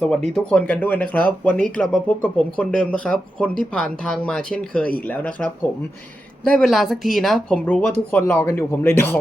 สวัสดีทุกคนกันด้วยนะครับ วันนี้กลับมาพบกับผมคนเดิมนะครับ คนที่ผ่านทางมาเช่นเคยอีกแล้วนะครับ ผมได้เวลาสักทีนะ ผมรู้ว่าทุกคนรอกันอยู่ผมเลยดอง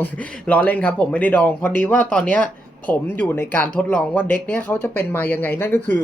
ล้อเล่นครับ ผมไม่ได้ดอง พอดีว่าตอนเนี้ยผมอยู่ในการทดลองว่าเด็กเนี้ยเขาจะเป็นมายังไงนั่นก็คือ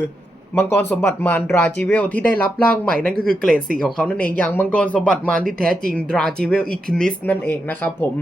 มังกรสมบัติมารดราจิเวลที่ได้รับร่างใหม่นั่นก็คือเกรดสีของเขานั่นเองอย่างมังกรสมบัติมารที่แท้จริงดราจิเวลอีคินิสนั่นเองนะครับผม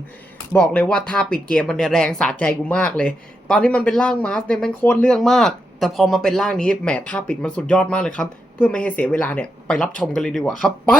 บอกเลยว่าถ้าปิดเกมมันเนี่ยแรงสะใจกูมากเลย ตอนที่มันเป็นร่างมาสเนี่ยมันโคตรเรื่องมาก แต่พอมาเป็นร่างนี้แหมท่าปิดมันสุดยอดมากเลยครับ เพื่อไม่ให้เสียเวลาเนี่ยไปรับชมกันเลยดีกว่าครับ ไป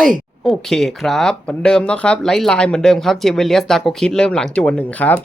โอเคครับเหมือนเดิมนะครับไลท์ไลน์เหมือนเดิมครับเจเวเลียสดาโกคิดเริ่มหลังจวนหนึ่งครับ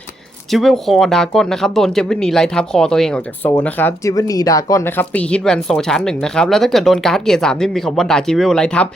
จิเวลคอดากอนนะครับโดนเจเวนีไลท์ทับคอตัวเองออกจากโซนนะครับจิเวนีดากอนนะครับตีฮิตแวนโซชาร์หนึ่งนะครับแล้วถ้าเกิดโดนการ์ดเกรดสามที่มีคำว่าดาจิเวลไลท์ทับ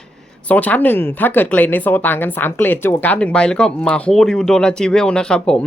โซชาร์หนึ่งถ้าเกิดเกรดในโซต่างกัน 3 เกรดจั่วการ์ดหนึ่งใบแล้วก็มาโฮริวโดราจิเวลนะครับผม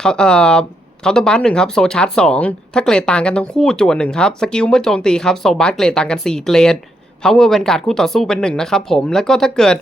เขาเอ่อ เคาน์เตอร์บัสหนึ่งครับโซชาร์จสองถ้าเกรดต่างกันทั้งคู่จั่วหนึ่งครับสกิลเมื่อโจมตีครับโซบัสเกรดต่างกัน 4 เกรดพาวเวอร์แวนการ์ดคู่ต่อสู้เป็น1นะครับผมแล้วก็ถ้าเกิด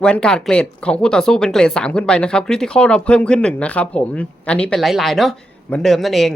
แวนการ์ดเกรดของคู่ต่อสู้เป็นเกรด 3 ขึ้นไปนะครับคริติคอลเราเพิ่มขึ้น1นะครับผมอันนี้เป็นไลท์ไลน์เนาะเหมือนเดิมนั่นเอง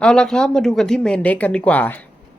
เอาละครับมาดูกันที่เมนเด็กกันดีกว่า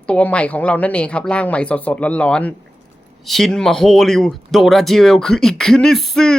ตัวใหม่ของเรานั่นเองครับร่างใหม่สดๆร้อนๆชินมาโฮริวโดราจิเวลคืออีคินิซึ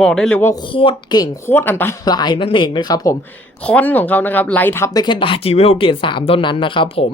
บอกได้เลยว่าโคตรเก่งโคตรอันตรายนั่นเองนะครับผมคอนของเขานะครับไล่ทับได้แค่ดาจิเวลเกรดสามเท่านั้นนะครับผม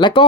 แล้วก็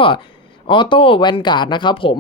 ออโต้แวนการ์ดนะครับผม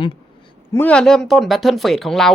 เมื่อเริ่มต้นแบทเทิลเฟสของเรา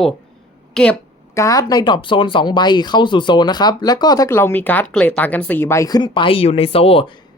เก็บการ์ดในดรอปโซน 2 ใบเข้าสู่โซนนะครับ แล้วก็ถ้าเรามีการ์ดเกรดต่างกัน 4 ใบขึ้นไปอยู่ในโซ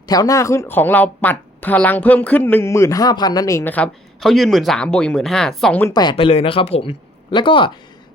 แถวหน้าขึ้นของเราปัดพลังเพิ่มขึ้น 15,000 นั่นเองนะครับเขายืน 1 3ื่นบวกอีกหมื่นห้าสองหมื่นแปดไปเลยนะครับผม แล้วก็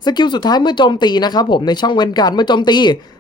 สกิลสุดท้ายเมื่อโจมตีนะครับผมในช่องเวนการ์ดเมื่อโจมตี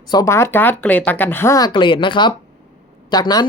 โซบาร์การ์ดเกรดต่างกัน 5 เกรดนะครับ จากนั้น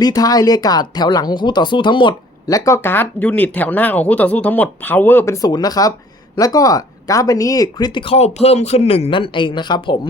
รีทายเรียการ์ดแถวหลังของคู่ต่อสู้ทั้งหมด และก็การ์ดยูนิตแถวหน้าของคู่ต่อสู้ทั้งหมด power เป็นศูนย์นะครับ แล้วก็การ์ดใบนี้ critical เพิ่มขึ้นหนึ่งนั่นเองนะครับผม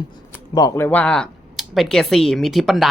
บอกเลยว่าเป็นเกร์สี่มีทิปปันได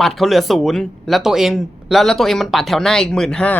ปัดเขาเหลือศูนย์แล้วตัวเองแล้วแล้วตัวเองมันปัดแถวหน้าอีกหมื่นห้า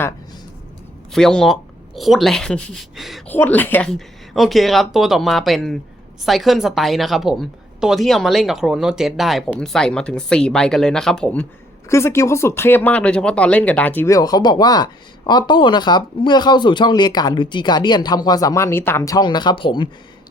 เฟี้ยวเงาะโคตรแรง โคตรแรง โอเคครับ ตัวต่อมาเป็นไซเคิลสไตล์นะครับผมตัวที่เอามาเล่นกับโครโนเจ t ได้ ผมใส่มาถึง 4 ใบกันเลยนะครับผมคือสกิลเขาสุดเทพมากโดยเฉพาะตอนเล่นกับดาจิเวลเขาบอกว่าออโต้นะครับ เมื่อเข้าสู่ช่องเรียการ์หรือจีการเดียนทำความสามารถนี้ตามช่องนะครับผม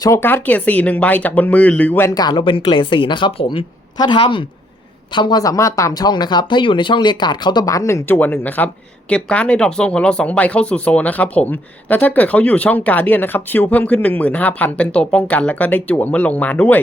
โชว์การ์ดเกรดสี่หนึ่งใบจากบนมือหรือแวนการ์ดเราเป็นเกรดสี่นะครับผมถ้าทำ ทำความสามารถตามช่องนะครับ ถ้าอยู่ในช่องเรียการ์ดเคาตบัสหนึ่งจั่วหนึ่งนะครับ เก็บการ์ดในดรอปโซนของเรา 2 ใบเข้าสู่โซนนะครับผม แต่ถ้าเกิดเขาอยู่ช่องการเดียนนะครับ ชิลเพิ่มขึ้น 15,000 เป็นตัวป้องกัน แล้วก็ได้จั่วเมื่อลงมาด้วย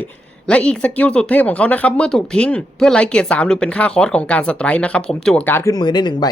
และอีกสกิลสุดเทพของเขานะครับ เมื่อถูกทิ้ง เพื่อไลท์เกียร์สามหรือเป็นค่าคอสของการสไตร์นะครับ ผมจั่วการ์ดขึ้นมือได้หนึ่งใบ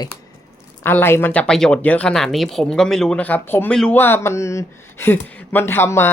อะไรมันจะประโยชน์เยอะขนาดนี้ผมก็ไม่รู้นะครับ ผมไม่รู้ว่ามัน มันทำมา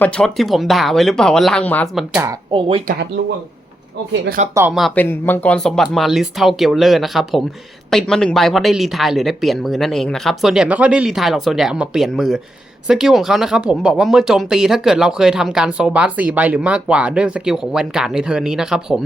ประชดที่ผมด่าไว้หรือเปล่าว่าล่างมาสมันกาก โอ้ยการ์ดล่วง โอเคนะครับ ต่อมาเป็นมังกรสมบัติมาลิสเท่าเกลเลอร์นะครับผมติดมาหนึ่งใบเพราะได้รีทายหรือได้เปลี่ยนมือนั่นเองนะครับ ส่วนใหญ่ไม่ค่อยได้รีทายหรอกส่วนใหญ่เอามาเปลี่ยนมือสกิลของเขานะครับผมบอกว่าเมื่อโจมตีถ้าเกิดเราเคยทำการโซบัสสี่ใบหรือมากกว่าด้วยสกิลของแวนการ์ดในเทิร์นี้นะครับผม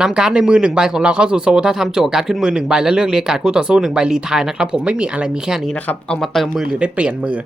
นำการ์ดในมือหนึ่งใบของเราเข้าสู่โซ ถ้าทำโจทย์การ์ดขึ้นมือหนึ่งใบแล้วเลือกเรียกการ์ดคู่ต่อสู้หนึ่งใบรีทายนะครับผมไม่มีอะไรมีแค่นี้นะครับเอามาเติมมือหรือได้เปลี่ยนมือ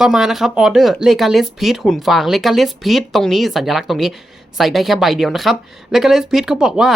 ต่อมานะครับออเดอร์เลกาเลสพีทหุ่นฟางเลกาเลสพีทตรงนี้สัญลักษณ์ตรงนี้ใส่ได้แค่ใบเดียวนะครับเลกาเลสพีทเขาบอกว่า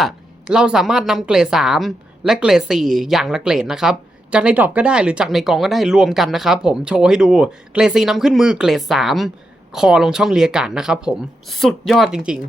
เราสามารถนำเกรด3และเกรด4 อย่างละเกรดนะครับจากในดรอปก็ได้หรือจากในกองก็ได้รวมกันนะครับผมโชว์ให้ดูเกรด4นำขึ้นมือเกรด3คอลงช่องเลียการนะครับผมสุดยอดจริง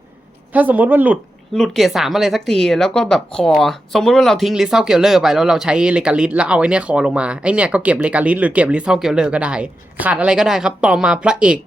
ๆ ถ้าสมมติว่าหลุด หลุดเกรดสามอะไรสักที แล้วก็แบบคอ สมมติว่าเราทิ้งลิซเซลเกลเลอร์ไปแล้วเราใช้เลกาลิสแล้วเอาไอเนี่ยคอลงมาไอเนี่ยก็เก็บเลกาลิสหรือเก็บลิซเซลเกลเลอร์ก็ได้ ขาดอะไรก็ได้ครับ ต่อมาพระเอก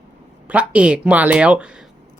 พระเอกมาแล้ว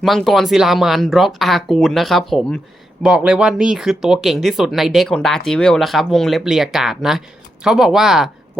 มังกรศิลามานร็อกอากูลนะครับผมบอกเลยว่านี่คือตัวเก่งที่สุดในเด็กของดาจิเวลแล้วครับ วงเล็บเรียกาดนะเขาบอกว่า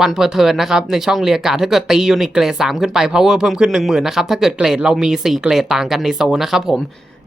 วันเพอร์เทิร์นนะครับ ในช่องเรียกาดถ้าเกิดตียูนิตเกรด 3 ขึ้นไป power เพิ่มขึ้น 10,000 นะครับ ถ้าเกิดเกรดเรามี 4 เกรดต่างกันในโซนนะครับผม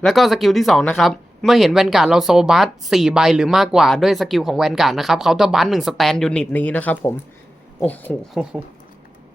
แล้วก็สกิลที่ 2 นะครับ เมื่อเห็นแวนการ์ดเราโซบัส4ใบหรือมากกว่าด้วยสกิลของแวนการ์ดนะครับเขาจะบัสหนึ่งสแตนยูนิตนี้นะครับผม โอ้โห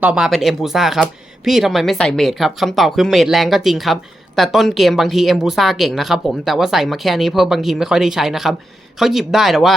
ต่อมาเป็นเอ็มพูซ่าครับ พี่ทำไมไม่ใส่เมดครับคำตอบคือเมดแรงก็จริงครับ แต่ต้นเกมบางทีเอ็มพูซ่าเก่งนะครับผม แต่ว่าใส่มาแค่นี้เพราะบางทีไม่ค่อยได้ใช้นะครับเขาหยิบได้แต่ว่า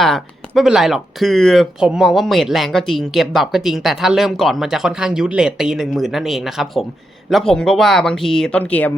ไม่เป็นไรหรอก คือผมมองว่าเมดแรงก็จริง เก็บดรอปก็จริง แต่ถ้าเริ่มก่อนมันจะค่อนข้างยุดเลทตีหนึ่งหมื่นนั่นเองนะครับผม แล้วผมก็ว่าบางทีต้นเกม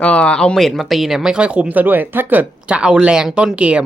เออเอาเมดมาตีเนี่ยไม่ค่อยคุ้มซะด้วย ถ้าเกิดจะเอาแรงต้นเกม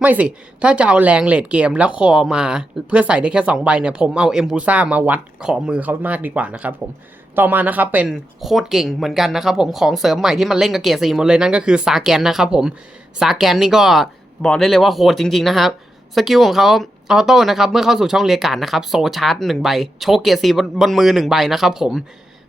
ไม่สิ ถ้าจะเอาแรงเลดเกมแล้วคอมาเพื่อใส่ได้แค่ 2 ใบเนี่ย ผมเอาเอ็มพูซ่ามาวัดขอมือเขามากดีกว่านะครับผมต่อมานะครับเป็นโคตรเก่งเหมือนกันนะครับผมของเสริมใหม่ที่มันเล่นกับเกียร์สีหมดเลยนั่นก็คือซาแกนนะครับผมซาแกนนี่ก็บอกได้เลยว่าโหดจริง ๆ นะครับสกิลของเขาออโต้นะครับเมื่อเข้าสู่ช่องเรียกการดนะครับโซชาร์จหนึ่งใบ โชว์เกียร์สีบนบนมือหนึ่งใบนะครับผม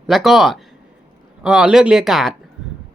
แล้วก็เอ่อเลือกเรียกการ์ด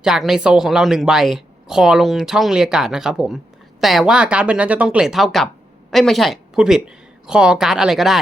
จากในโซของเราหนึ่งใบ คอลงช่องเรียกาดนะครับผม แต่ว่าการ์ดใบนั้นจะต้องเกรดเท่ากับ เอ้ยไม่ใช่ พูดผิด คอการ์ดอะไรก็ได้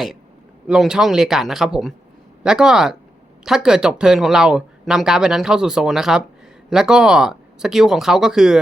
ลงช่องเรียกาดนะครับผม แล้วก็ถ้าเกิดจบเทิร์นของเรานำการ์ดใบนั้นเข้าสู่โซนนะครับ แล้วก็สกิลของเขาก็คือ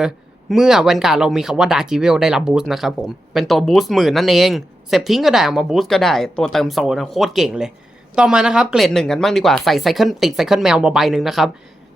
เมื่อแวนการ์ดเรามีคำว่าดาจิเวลได้รับบูสต์นะครับผม เป็นตัวบูสต์หมื่นนั่นเองเสพทิ้งก็ได้เอามาบูสต์ก็ได้ ตัวเติมโซนะโคตรเก่งเลย ต่อมานะครับ เกรดหนึ่งกันบ้างดีกว่า ใส่ไซเคิลติดไซเคิลแมวมาใบหนึ่งนะครับ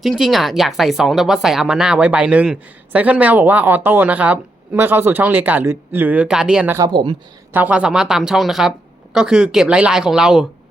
จริง ๆอะอยากใส่ 2 แต่ว่าใส่อามาน่าไว้ใบหนึ่งไซเคิลแมวบอกว่าออโต้นะครับ เมื่อเข้าสู่ช่องเรียกาดหรือหรือการเดียนนะครับผมทำความสามารถตามช่องนะครับ ก็คือเก็บไลน์ไลน์ของเรา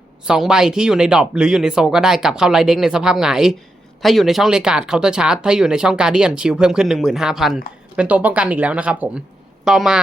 2 ใบที่อยู่ในดรอปหรืออยู่ในโซก็ได้กลับเข้าไลน์เด็กในสภาพหงายถ้าอยู่ในช่องเรียกาดเคาน์เตอร์ชาร์จถ้าอยู่ในช่องการเดียนชิลเพิ่มขึ้น 15,000 เป็นตัวป้องกันอีกแล้วนะครับผมต่อมา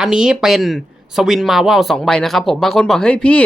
อันนี้เป็นสวินมาว่าสองใบนะครับผมบางคนบอกเฮ้ยพี่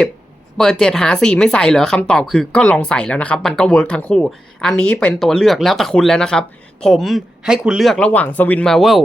เปิดเจ็ดหาสี่ไม่ใส่เหรอคำตอบคือก็ลองใส่แล้วนะครับ มันก็เวิร์กทั้งคู่ อันนี้เป็นตัวเลือกแล้วแต่คุณแล้วนะครับ ผมให้คุณเลือกระหว่างสวินมาเวล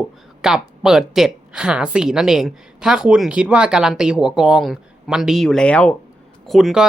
กับเปิดเจ็ดหาสี่นั่นเอง ถ้าคุณคิดว่าการันตีหัวกองมันดีอยู่แล้ว คุณก็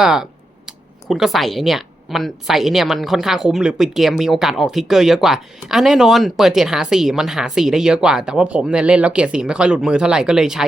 คุณก็ใส่ไอเนี่ยมันใส่ไอเนี่ยมันค่อนข้างคุ้มหรือปิดเกมมีโอกาสออกทิกเกอร์เยอะกว่าอะแน่นอนเปิดเจ็ดหาสี่มันหาสี่ได้เยอะกว่า แต่ว่าผมเนี่ยเล่นแล้วเกียร์สี่ไม่ค่อยหลุดมือเท่าไหร่ก็เลยใช้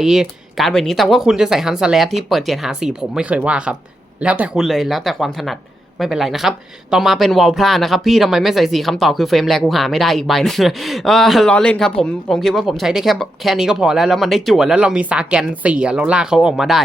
การ์ดใบนี้แต่ว่าคุณจะใส่ฮันสแลดที่เปิดเจ็ดหาสี่ผมไม่เคยว่าครับ แล้วแต่คุณเลยแล้วแต่ความถนัดไม่เป็นไรนะครับ ต่อมาเป็นวอลพลานะครับ พี่ทำไมไม่ใส่สีคำตอบคือเฟรมแรกกูหาไม่ได้อีกใบนึงเออล้อเล่นครับผมผมคิดว่าผมใช้ได้แค่แค่นี้ก็พอแล้ว แล้วมันได้จวดแล้วเรามีซาแกนสี่เราลากเขาออกมาได้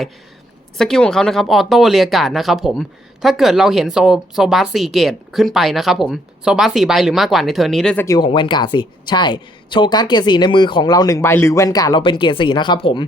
สกิลของเขานะครับออโต้เรียกาดนะครับผมถ้าเกิดเราเห็นโซโซบัสสี่เกตขึ้นไปนะครับผมโซบัสสี่ใบหรือมากกว่าในเทอร์นี้ด้วยสกิลของแวนการ์ดสิ ใช่ โชว์การ์ดเกรดสี่ในมือของเราหนึ่งใบหรือแวนการ์ดเราเป็นเกรดสี่นะครับผม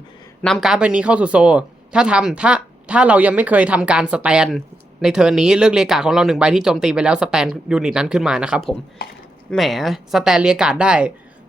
นำการ์ดใบนี้เข้าสู่โซ ถ้าทำถ้าถ้าเรายังไม่เคยทำการสแตนในเทอร์นี้เลือกเรียกาดของเราหนึ่งใบที่โจมตีไปแล้วสแตนยูนิตนั้นขึ้นมานะครับผม แหมสแตนเรียกาดได้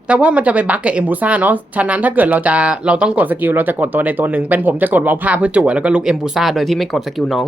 แต่ว่ามันจะไปบั๊กกับเอมบูซ่าเนาะ ฉะนั้นถ้าเกิดเราจะเราต้องกดสกิลเราจะกดตัวใดตัวหนึ่ง เป็นผมจะกดวอลผ้าเพื่อจั่วแล้วก็ลุกเอมบูซ่าโดยที่ไม่กดสกิลน้อง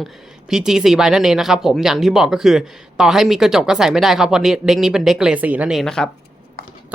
PG 4ใบนั่นเองนะครับผม อย่างที่บอกก็คือ ต่อให้มีกระจกก็ใส่ไม่ได้ครับเพราะนี้เด็กนี้เป็นเด็กเลสีนั่นเองนะครับ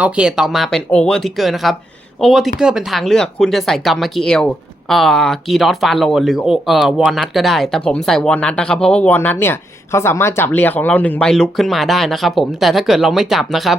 โอเค ต่อมาเป็นโอเวอร์ทิกเกอร์นะครับ โอเวอร์ทิกเกอร์เป็นทางเลือก คุณจะใส่กัมมากีเอลเอ่อกีดอสฟาโลหรือโอเอ่อวอลนัทก็ได้ แต่ผมใส่วอลนัทนะครับ เพราะว่าวอลนัทเนี่ยเขาสามารถจับเรียของเราหนึ่งใบลุกขึ้นมาได้นะครับผมแต่ถ้าเกิดเราไม่จับนะครับ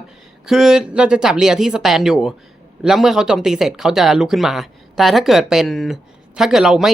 คือเราจะจับเรียที่สแตนอยู่ แล้วเมื่อเขาโจมตีเสร็จเขาจะลุกขึ้นมา แต่ถ้าเกิดเป็นถ้าเกิดเราไม่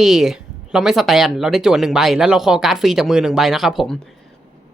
เราไม่สแตน เราได้จวนหนึ่งใบ แล้วเราคอการ์ดฟรีจากมือหนึ่งใบนะครับผม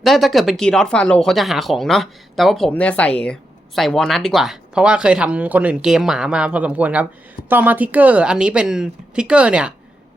แต่ถ้าเกิดเป็นกีดอสฟาโลเขาจะหาของเนาะแต่ว่าผมเนี่ยใส่ ใส่วอลนัทดีกว่า เพราะว่าเคยทำคนอื่นเกมหมามาพอสมควรครับ ต่อมาทิกเกอร์ อันนี้เป็นทิกเกอร์เนี่ย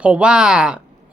ผมว่า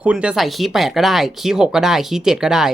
คุณจะใส่คีย์แปดก็ได้ คีย์หกก็ได้ คีย์เจ็ดก็ได้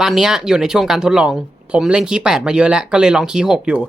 ตอนนี้อยู่ในช่วงการทดลอง ผมเล่นคีย์แปดมาเยอะแล้ว ก็เลยลองคีย์หกอยู่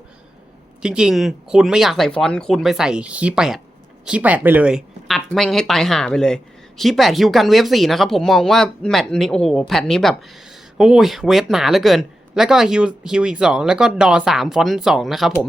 จริงๆ คุณไม่อยากใส่ฟอนต์คุณไปใส่คีย์แปดคีย์แปดไปเลย อัดแม่งให้ตายห่าไปเลย คีย์แปดฮิวกันเวฟสี่นะครับผมมองว่าแมตช์นี้โอ้โหแพทนี้แบบโอ้ยเวฟหนาเหลือเกิน แล้วก็ฮิวฮิวอีกสองแล้วก็ดอสามฟอนต์สองนะครับผม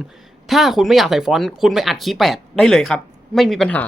ถ้าคุณไม่อยากใส่ฟอนต์คุณไปอัดคีย์แปดได้เลยครับ ไม่มีปัญหา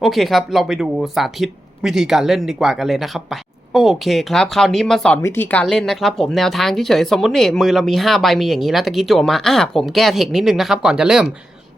โอเคครับ เราไปดูสาธิตวิธีการเล่นดีกว่ากันเลยนะครับไปโอเคครับคราวนี้มาสอนวิธีการเล่นนะครับผมแนวทางเฉยๆสมมตินี่มือเรามี 5 ใบมีอย่างนี้แล้วตะกี้จั่วมาอะผมแก้เทคนิดนึงนะครับก่อนจะเริ่ม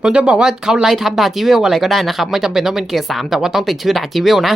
ผมจะบอกว่าเขาไล่ทับดาจิเวลอะไรก็ได้นะครับ ไม่จำเป็นต้องเป็นเกรดสามแต่ว่าต้องติดชื่อดาจิเวลนะ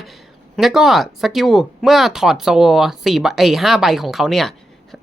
แล้วก็สกิลเมื่อถอดโซ่สี่ใบเอ้ห้าใบของเขาเนี่ย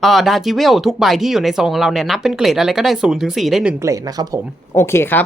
เอ่อดาจิเวลทุกใบที่อยู่ในโซของเราเนี่ยนับเป็นเกรดอะไรก็ได้ศูนย์ถึงสี่ได้หนึ่งเกรดนะครับผมโอเคครับ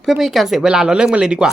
เพื่อไม่ให้การเสียเวลาเราเริ่มกันเลยดีกว่า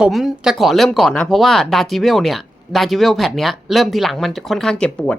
ผมจะขอเริ่มก่อนนะ เพราะว่าดาจิเวลเนี่ยดาจิเวลแพทเนี้ยเริ่มทีหลังมันจะค่อนข้างเจ็บปวด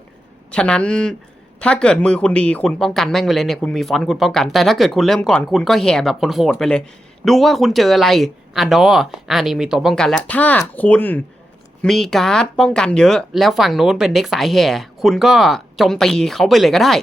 ฉะนั้นถ้าเกิดมือคุณดีคุณป้องกันแม่งไปเลยเนี่ยคุณมีฟอนต์คุณป้องกัน แต่ถ้าเกิดคุณเริ่มก่อนคุณก็แห่แบบคนโหดไปเลย ดูว่าคุณเจออะไรอะดออ่านี่มีตัวป้องกันแล้วถ้าคุณ มีการ์ดป้องกันเยอะ แล้วฝั่งโน้นเป็นเด็กสายแห่ คุณก็โจมตีเขาไปเลยก็ได้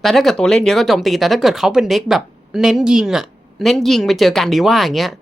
แต่ถ้าเกิดตัวเล่นเยอะก็โจมตี แต่ถ้าเกิดเขาเป็นเด็กแบบเน้นยิงอะเน้นยิงไปเจอกันดีว่าอย่างเงี้ย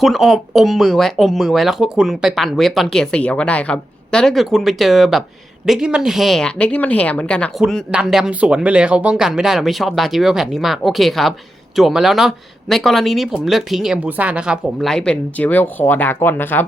คุณอมอมมือไว้อมมือไว้แล้วคุณไปปั่นเวฟตอนเกียร์สี่เอาก็ได้ครับ แต่ถ้าเกิดคุณไปเจอแบบเด็กที่มันแห่ เด็กที่มันแห่เหมือนกันอะคุณดันแดมสวนไปเลยเขาป้องกันไม่ได้เราไม่ชอบดาจิเวลแพทนี้มากโอเคครับจั่วมาแล้วเนาะในกรณีนี้ผมเลือกทิ้งเอมบูซ่านะครับผมไลท์เป็นจิเวลคอดากอนนะครับ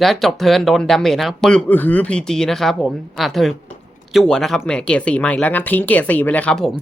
แล้วจบเทิร์นโดนดาเมจนะครับปืบอือหือพีจีนะครับผมอะเธอจั่วนะครับแหมเกรดสี่มาอีกแล้วงั้นทิ้งเกรดสี่ไปเลยครับผม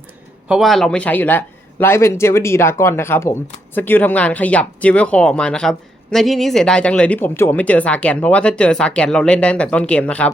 เพราะว่าเราไม่ใช้อยู่แล้วไลฟ์เป็นเจวดีดากอนนะครับผมสกิลทำงานขยับเจเวลคอออกมานะครับในที่นี้เสียดายจังเลยที่ผมจั่วไม่เจอซาแกน เพราะว่าถ้าเจอซาแกนเราเล่นได้ตั้งแต่ต้นเกมนะครับ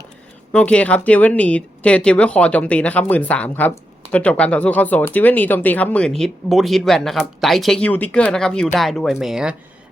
โอเคครับเจเวนนีเจเจเวลคอโจมตีนะครับหมื่นสามครับจนจบการต่อสู้เข้าโซเจเวนนีโจมตีครับหมื่นฮิตบูทฮิตแวนนะครับไดเช็คฮิวติเกอร์นะครับฮิวได้ด้วยแหม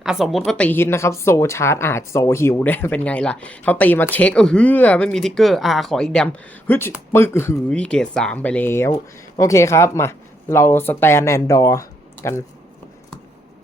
อะสมมติว่าตีฮิตนะครับโซชาร์จอาจโซฮิวได้เป็นไงล่ะเขาตีมาเช็คเออเฮือไม่มีทิกเกอร์อ่าขออีกแดมฮึดปึกหือเกรดสามไปแล้ว โอเคครับมา เราสแตนแอนดอร์กัน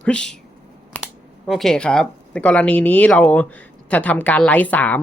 ฮึชโอเคครับ ในกรณีนี้เราจะทำการไลฟ์สาม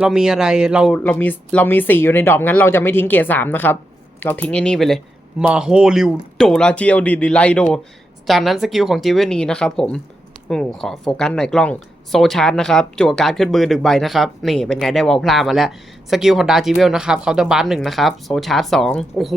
เรามีอะไรเราเรามีเรามีสี่อยู่ในดอมงั้นเราจะไม่ทิ้งเกียร์สามนะครับ เราทิ้งไอ้นี่ไปเลยมาโฮลิวโดราเจียวดีดีไลโดจากนั้นสกิลของจิเวนีนะครับผม อขอโฟกัสหน่อยกล้องโซชาร์ตนะครับ จั่วการ์ดขึ้นมือดึกใบนะครับ นี่เป็นไงได้วอลพลามาแล้ว สกิลของดาจิเวลนะครับเคาน์เตอร์บัสหนึ่งนะครับ โซชาร์ตสองโอ้โห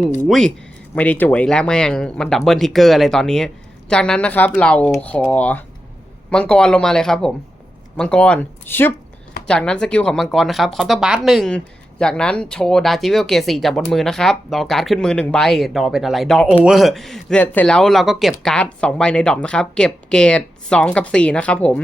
ไม่ได้จั่วอีกแล้วแม่งมันดับเบิลทิกเกอร์อะไรตอนนี้ จากนั้นนะครับเราขอมังกรลงมาเลยครับผม มังกรชึบจากนั้นสกิลของมังกรนะครับเคาน์เตอร์บาร์หนึ่ง จากนั้นโชว์ดาจิเวลเกสี่จากบนมือนะครับ ดอการ์ดขึ้นมือหนึ่งใบ ดอเป็นอะไร ดอโอเวอร์ เสร็จเสร็จแล้วเราก็เก็บการ์ดสองใบในดอมนะครับ เก็บเกรดสองกับสี่นะครับผม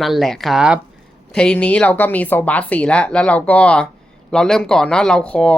นั่นแหละครับทีนี้เราก็มีโซบาร์สี่แล้ว แล้วเราก็เราเริ่มก่อนนะ เราคอ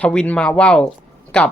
ทวินมาว่าวกับ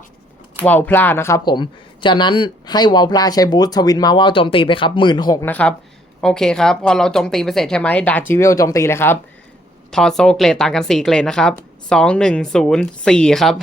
วาลพลานะครับผม จากนั้นให้วาลพลาใช้บูสทวินมาว่าวโจมตีไปครับหมื่นหกนะครับ โอเคครับ พอเราโจมตีไปเสร็จใช่ไหมดาจิเวลโจมตีเลยครับ ทอร์โซเกรดต่างกัน 4 เกรดนะครับ 2 1 0 4 ครับ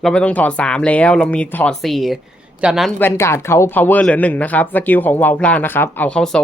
เราไม่ต้องถอด 3 แล้ว เรามีถอด 4 จากนั้นแวนการ์ดเขา power เหลือ 1 นะครับ สกิลของวาลพลานะครับ เอาเข้าโซ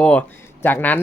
จากนั้น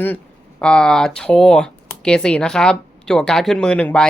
โชว์เกรด4นะครับ จั่วการ์ดขึ้นมือ 1 ใบ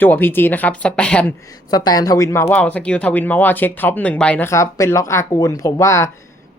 จั่ว PG นะครับ สแตน สแตนทวินมาว่าสกิลทวินมาว่าเช็คท็อปหนึ่งใบนะครับ เป็นล็อกอากูล ผมว่า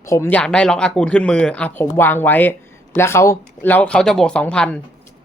ผมอยากได้ล็อกอากูลขึ้นมือ อะผมวางไว้ แล้วเขาแล้วเขาจะบวกส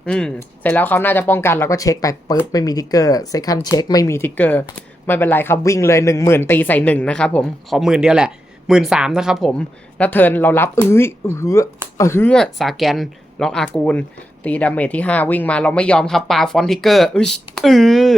อืม เสร็จแล้วเขาน่าจะป้องกันเราก็เช็คไปปุ๊บไม่มีทิกเกอร์เซคันเช็คไม่มีทิกเกอร์ไม่เป็นไรครับวิ่งเลยหนึ่งหมื่นตีใส่หนึ่งนะครับผมขอหมื่นเดียวแหละหมื่นสามนะครับผม แล้วเทิร์นเรารับเอ้ยเออเออสาแกนล็อกอากูล ตีดาเมจที่ 5 วิ่งมาเราไม่ยอมครับปาฟอนทิกเกอร์อึชเออ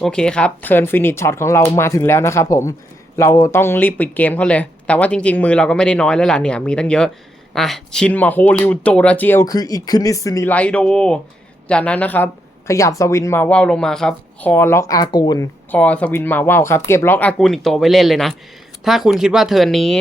โอเคครับ เทิร์นฟินิชช็อตของเรามาถึงแล้วนะครับผม เราต้องรีบปิดเกมเขาเลย แต่ว่าจริง ๆ มือเราก็ไม่ได้น้อยแล้วล่ะเนี่ย มีตั้งเยอะ อะชินมาโฮลิวโตราเจลคืออิคุนิสนิไลโด จากนั้นนะครับขยับสวินมาว่าวลงมาครับ คอล็อกอากูล คอสวินมาว่าวครับ เก็บล็อกอากูลอีกตัวไว้เล่นเลยนะ ถ้าคุณคิดว่าเทิร์นนี้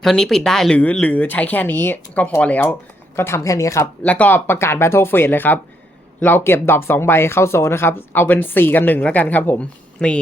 เทิร์นนี้ปิดได้หรือหรือใช้แค่นี้ก็พอแล้ว ก็ทำแค่นี้ครับ แล้วก็ประกาศ Battle f a t e เลยครับ เราเก็บดรอปสองใบเข้าโซนนะครับ เอาเป็นสี่กันหนึ่งแล้วกันครับผม นี่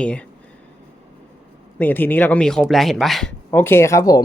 นี่ทีนี้เราก็มีครบแล้วเห็นปะโอเคครับผม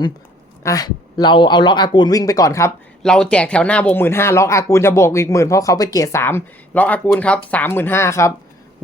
อะเราเอาล็อกอากูลวิ่งไปก่อนครับ เราแจกแถวหน้าบวกหมื่นห้าล็อกอากูลจะบวกอีกหมื่นเพราะเขาไปเกรดสามล็อกอากูลครับสามหมื่นห้าครับ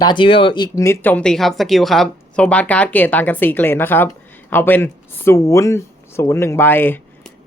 ดาจิเวลอีกนิดโจมตีครับสกิลครับโซบาร์การ์ดเกรดต่างกันสี่เกรดนะครับ เอาเป็นศูนย์ศูนย์หนึ่งใบ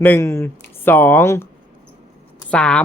หนึ่งสองสาม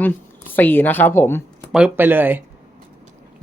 สี่นะครับผมปึ๊บไปเลย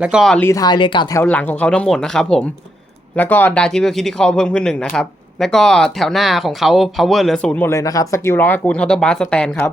แล้วก็รีทายเรียกาดแถวหลังของเขาทั้งหมดนะครับผมแล้วก็ดาจิเวลคิติคอเพิ่มขึ้นหนึ่งนะครับ แล้วก็แถวหน้าของเขา power เหลือศูนย์หมดเลยนะครับ สกิลล็อกอากูลเคาน์เตอร์บาร์สแตนครับ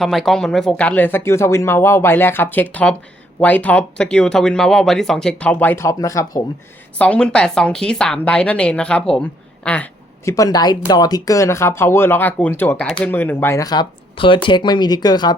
ทำไมกล้องมันไม่โฟกัสเลย สกิลทวินมาว่าใบแรกครับ เช็คท็อปไวท็อป สกิลทวินมาว่าใบที่ 2 เช็คท็อปไวท็อปนะครับผม2 8 0 0 2คีย์3ไดนั่นเองนะครับผม อะทิปเปิลไดดอทิกเกอร์นะครับ power ล็อกอากูลจั่วการ์ดขึ้นมือหนึ่งใบนะครับเทิร์ดเช็คไม่มีทิกเกอร์ครับ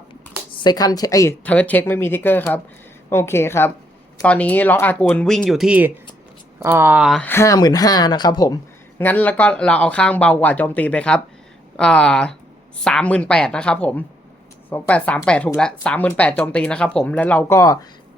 second เช็คเอ้ยเทิร์ดเช็คไม่มีทิกเกอร์ครับ โอเคครับ ตอนนี้ล็อกอากูลวิ่งอยู่ที่อ่าห้าหมื่นห้านะครับผม งั้นแล้วก็เราเอาข้างเบากว่าโจมตีไปครับอ่าสามหมื่นแปดนะครับผมสองแปดสามแปดถูกแล้วสามหมื่นแปดโจมตีนะครับผมแล้วเราก็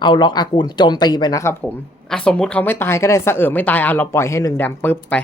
เอาล็อกอากูลโจมตีไปนะครับผมอะสมมุติเขาไม่ตายก็ได้ซะเออไม่ตายเอะเราปล่อยให้หนึ่งแดมปุ๊บไป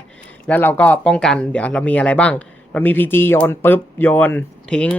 แล้วเราก็ป้องกันเดี๋ยวเรามีอะไรบ้าง เรามีพีจีโยนปุ๊บโยนทิ้ง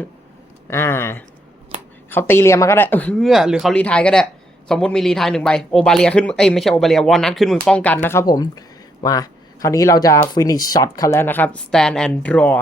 อ่าเขาตีเรียมาก็ได้เออหรือเขารีไทายก็ได้ สมมติมีรีไทายหนึ่งใบโอบาเลียขึ้นเอ้ยไม่ใช่โอบาเลียวอลนัทขึ้นมือป้องกันนะครับผมมา คราวนี้เราจะ finish shot เขาแล้วนะครับ stand and draw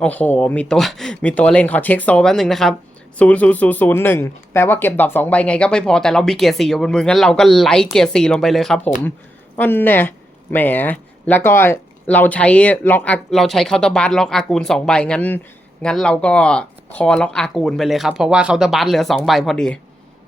โอ้โห มีตัว มีตัวเล่นขอเช็คโซแป๊บหนึ่งนะครับ0 0 0 0 1แปลว่าเก็บดอกสองใบไงก็ไม่พอแต่เรามีเกียร์สี่อยู่บนมืองั้นเราก็ไลท์เกียร์สี่ลงไปเลยครับผมอันแน่แหม แล้วก็เราใช้ล็อกเราใช้เคาน์เตอร์บาร์ล็อกอากูลสองใบงั้น งั้นเราก็คอล็อกอากูลไปเลยครับ เพราะว่าเขาจะบัตเหลือ2ใบพอดี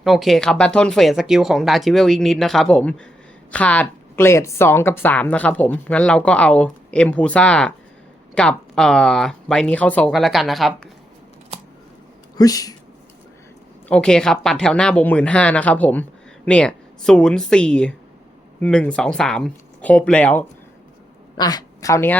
โอเคครับ Battle Phase สกิลของดาชิเวลอีกนิดนะครับผม ขาด เกรด 2 กับ 3 นะครับผม งั้นเราก็เอาเอ็มพูซ่ากับเอ่อใบนี้เข้าโซกันแล้วกันนะครับฮึชโอเคครับ ปัดแถวหน้าบวกหมื่นห้านะครับผม เนี่ยศูนย์สี่หนึ่งสองสามครบแล้ว อะ คราวนี้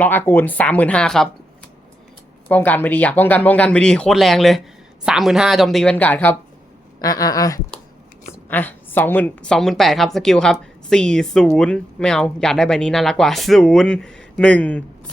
ล็อกอากูลสามหมื่นห้าครับ ป้องกันไม่ดี อยากป้องกันป้องกันไม่ดี โคตรแรงเลยสามหมื่นห้าโจมตีแวนการ์ดครับ อะอะอะอะสองหมื่นสองหมื่นแปดครับ สกิลครับ สี่ศูนย์ไม่เอา อยากได้ใบนี้น่ารักกว่าศูนย์หนึ่ง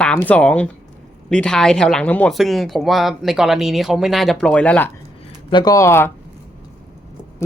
สามสองรีทายแถวหลังทั้งหมด ซึ่งผมว่าในกรณีนี้เขาไม่น่าจะโปรยแล้วล่ะ แล้วก็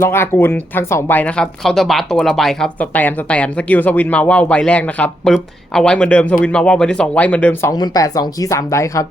ลองอากูลทั้งสองใบนะครับเคาน์เตอร์บาร์ตัวละใบครับสแตนสแตนสกิลสวินมาว่าวใบแรกนะครับปึ๊บเอาไว้เหมือนเดิมสวินมาว่าวใบที่สองไว้เหมือนเดิมสองหมื่นแปดสองคีสามได้ครับ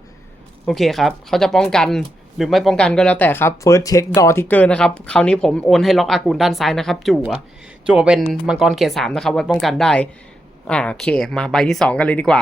โอเคครับเขาจะป้องกัน หรือไม่ป้องกันก็แล้วแต่ครับเฟิร์สเช็คดอทิกเกอร์นะครับคราวนี้ผมโอนให้ล็อกอากูลด้านซ้ายนะครับ จั่วจั่วเป็นมังกรเกรดสามนะครับ ไว้ป้องกันได้ อ่าโอเค มาใบที่สองกันเลยดีกว่า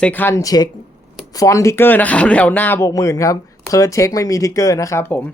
second check ฟอนทิกเกอร์นะครับแถวหน้าบวกหมื่นครับเทิร์ดเช็คไม่มีทิกเกอร์นะครับผม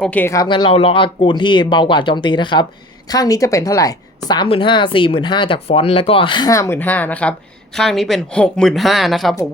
โอเคครับ งั้นเราล็อกอากูลที่เบากว่าโจมตีนะครับ ข้างนี้จะเป็นเท่าไหร่สามหมื่นห้าสี่หมื่นห้าจากฟอนต์แล้วก็ห้าหมื่นห้านะครับ ข้างนี้เป็นหกหมื่นห้านะครับผม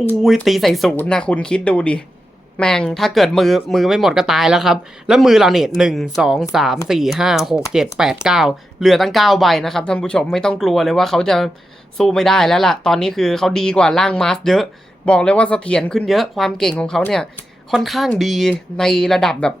อุ้ยตีใส่ศูนย์นะคุณคิดดูดิ แม่งถ้าเกิดมือมือไม่หมดก็ตายแล้วครับ แล้วมือเราเนี่ยหนึ่งสองสามสี่ห้าหกเจ็ดแปดเก้าเหลือตั้งเก้าใบนะครับท่านผู้ชมไม่ต้องกลัวเลยว่าเขาจะสู้ไม่ได้แล้วล่ะ ตอนนี้คือเขาดีกว่าร่างมาสเยอะ บอกเลยว่าเสถียรขึ้นเยอะความเก่งของเขาเนี่ย ค่อนข้างดีในระดับแบบ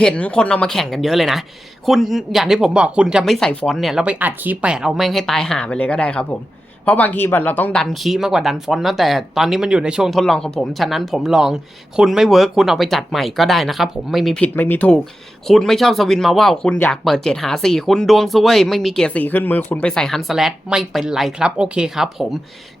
เห็นคนเอามาแข่งกันเยอะเลยนะ คุณอย่างที่ผมบอกคุณจะไม่ใส่ฟอนต์เนี่ยเราไปอัดคีย์แปดเอาแม่งให้ตายห่าไปเลยก็ได้ครับผม ราะบางทีแบบเราต้องดันคีย์มากกว่าดันฟอนต์นะแต่ตอนนี้มันอยู่ในช่วงทดลองของผม ฉะนั้นผมลองคุณไม่เวิร์คคุณเอาไปจัดใหม่ก็ได้นะครับผมไม่มีผิดไม่มีถูก คุณไม่ชอบสวินมาว่าคุณอยากเปิดเจ็ดหาสี่คุณดวงซวย ไม่มีเกียร์สี่ขึ้นมือคุณไปใส่ฮันสแลตไม่เป็นไรครับโอเคครับผม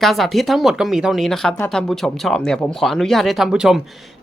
การสาธิตทั้งหมดก็มีเท่านี้นะครับถ้าท่านผู้ชมชอบเนี่ยผมขออนุญาตให้ท่านผู้ชม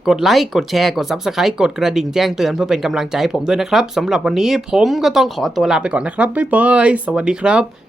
กดไลค์กดแชร์กด Subscribe กดกระดิ่งแจ้งเตือนเพื่อเป็นกำลังใจให้ผมด้วยนะครับสำหรับวันนี้ผมก็ต้องขอตัวลาไปก่อนนะครับบ๊ายบายสวัสดีครับ